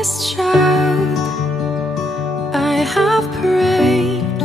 this child. I have prayed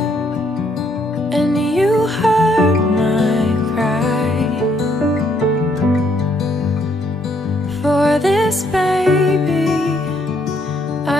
and you heard my cry. For this baby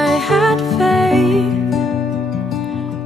I had faith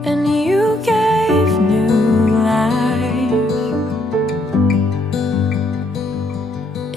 and you gave new life.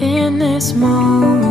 In this moment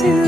to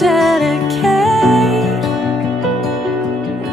dedicate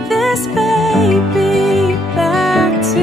this baby back to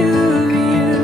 you.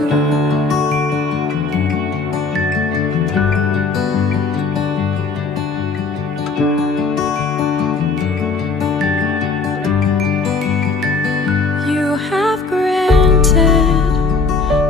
You have granted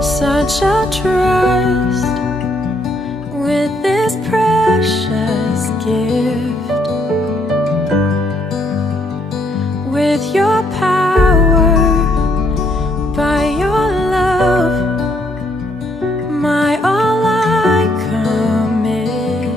such a trust. with your power, by your love, my all I commit.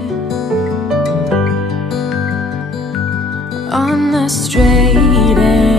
On the straight and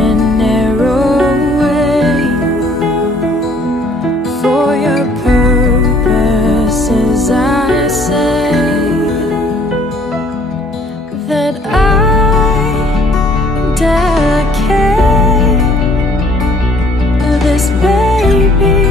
this baby.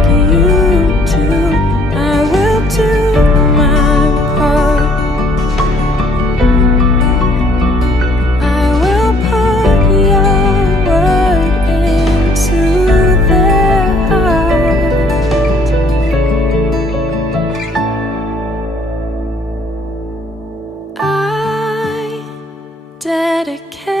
dedicate